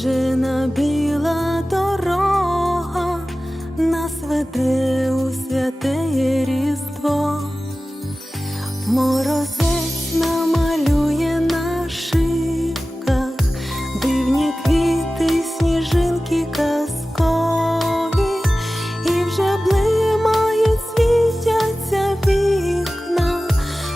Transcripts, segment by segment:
是那片。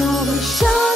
如果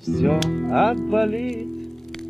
все отвалит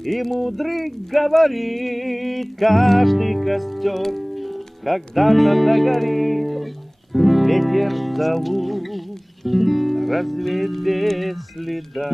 И мудрый говорит, каждый костер когда-то догорит. Ветер зовут, развеет без следа.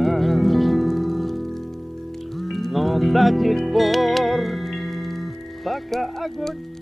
Но до тех пор, пока огонь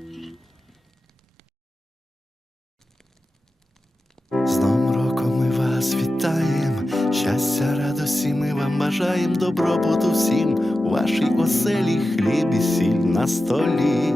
усі ми вам бажаєм добробуту всім, у вашій оселі хліб і сіль на столі,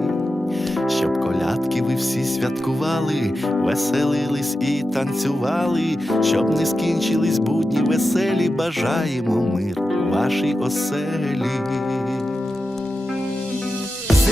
щоб колядки ви всі святкували, веселились і танцювали, щоб не скінчились будні веселі, бажаємо мир вашій оселі.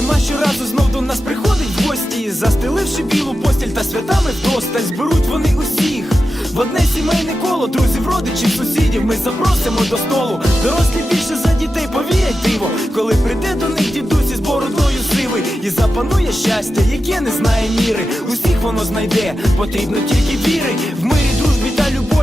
Зима щоразу знов до нас приходить в гості, застеливши білу постіль та святами вдосталь зберуть вони усіх. В одне сімейне коло, друзів, родичів, сусідів ми запросимо до столу. Дорослі більше за дітей повіять диво, коли прийде до них дідусь із бородою сивий і запанує щастя, яке не знає міри. Усіх воно знайде, потрібно тільки віри. В мирі, дружбі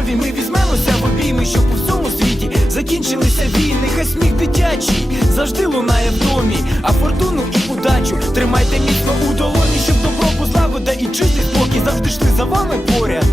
та ми візьмемося в обійми, щоб у всьому світі закінчилися війни. Хай сміх дитячий завжди лунає в домі, а фортуну і удачу тримайте міцно у долоні, щоб добро, злагода і чистий спокій завжди йшли за вами поряд.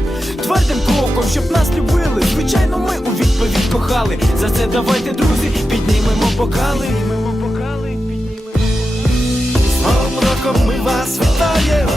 Твердим кроком, щоб нас любили. Звичайно, ми у відповідь кохали. За це давайте, друзі, піднімемо бокали. З Новим роком ми вас вітаємо,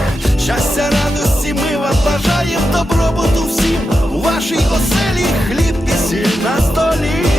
щастя, радості ми вам бажаємо, добробуту всім. У вашій оселі, хліб і сіль на столі,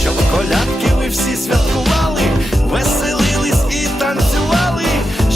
щоб колядки ви всі святкували, веселились і танцювали,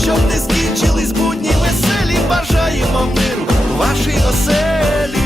щоб не скінчились будні веселі, бажаємо миру у вашій оселі.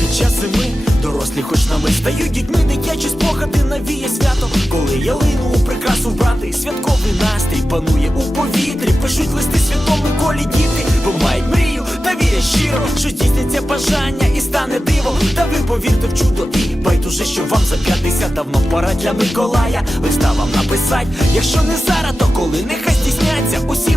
Під час зими дорослі хоч нами стають дітьми, дитячі спогади навіє свято, коли ялину у прикрасу вбрати, святковий настрій панує у повітрі, пишуть листи святому колі діти, бо мають мрію та вірять щиро, що здійсняться бажання і стане диво. Та ви повірте в чудо і байдуже, що вам за 50 давно пора для Миколая. Листа вам написать, якщо не зараз, то коли нехай здійсняться усі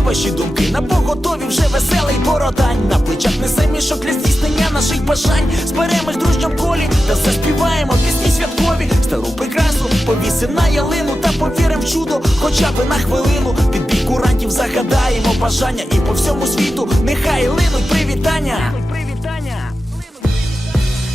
ваші думки на поготові вже веселий бородань. На плечах несе мішок для здійснення наших бажань. Зберемось в колі та заспіваємо пісні святкові. Стару прикрасу повісим на ялину та повірим в чудо, хоча б на хвилину. Під бій курантів загадаємо бажання і по всьому світу нехай линуть привітання.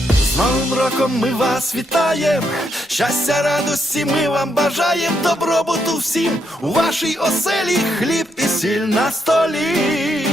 З Новим роком ми вас вітаємо, щастя, радості ми вам бажаємо, добробуту всім у вашій оселі, хліб і сіль на столі,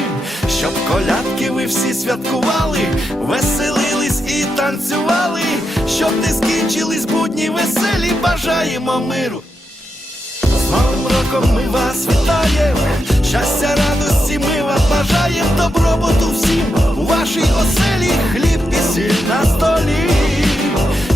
щоб колядки ви всі святкували, танцювали, щоб не скінчились будні веселі, бажаємо миру. З Новим роком ми вас вітаємо, щастя, радості ми вам бажаємо, добробуту всім. У вашій оселі, хліб і сіль на столі,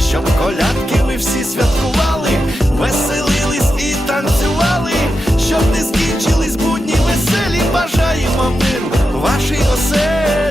щоб колядки ви всі святкували, веселились і танцювали, щоб не скінчились будні веселі, бажаємо миру. Вашій оселі.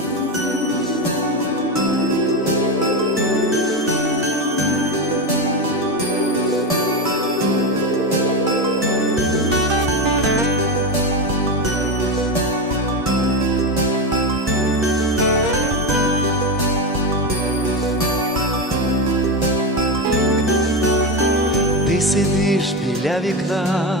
Ти сидиш біля вікна,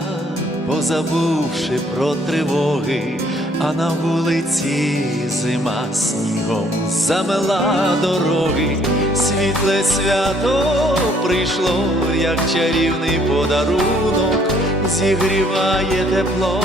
позабувши про тривоги, а на вулиці зима снігом замела дороги, світле свято прийшло, як чарівний подарунок, зігріває тепло,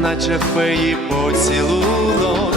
наче феї поцілунок.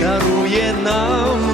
Дарує нам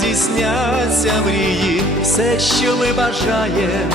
здійсняться мрії, все, що ми бажаєм,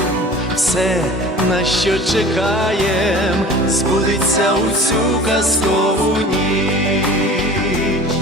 все, на що чекаєм, збудеться у цю казкову ніч,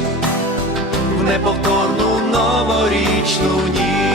в неповторну новорічну ніч.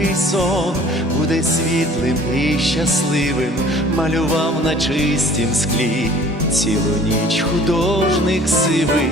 Тихий сон буде світлим і щасливим, малював на чистім склі цілу ніч художник сивий,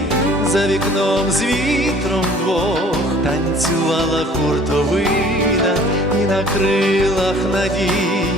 за вікном з вітром двох танцювала хуртовина, і на крилах надій.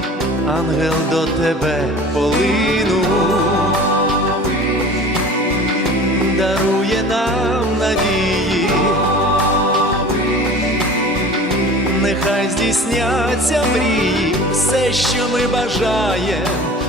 Ангел до тебе полинув, дарує нехай здійсняться мрії, все, що ми бажаєм,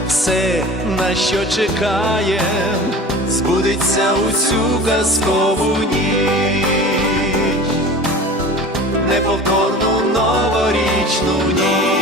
все, на що чекаєм, збудеться у цю казкову ніч, неповторну новорічну ніч.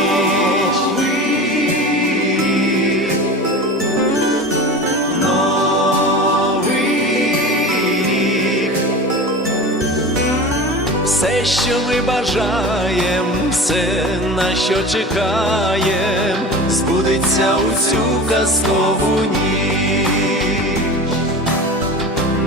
Все, що ми бажаєм, все, на що чекаєм, збудеться у цю казкову ніч,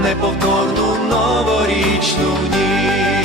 неповторну новорічну ніч.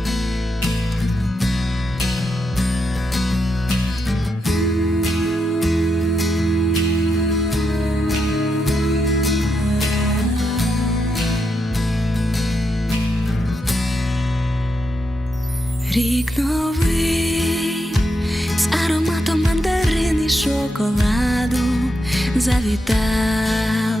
Завітав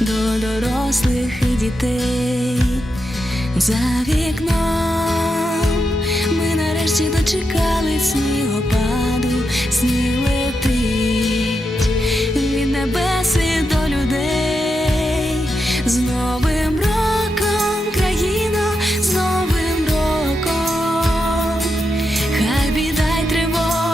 до дорослих і дітей. За вікном ми нарешті дочекали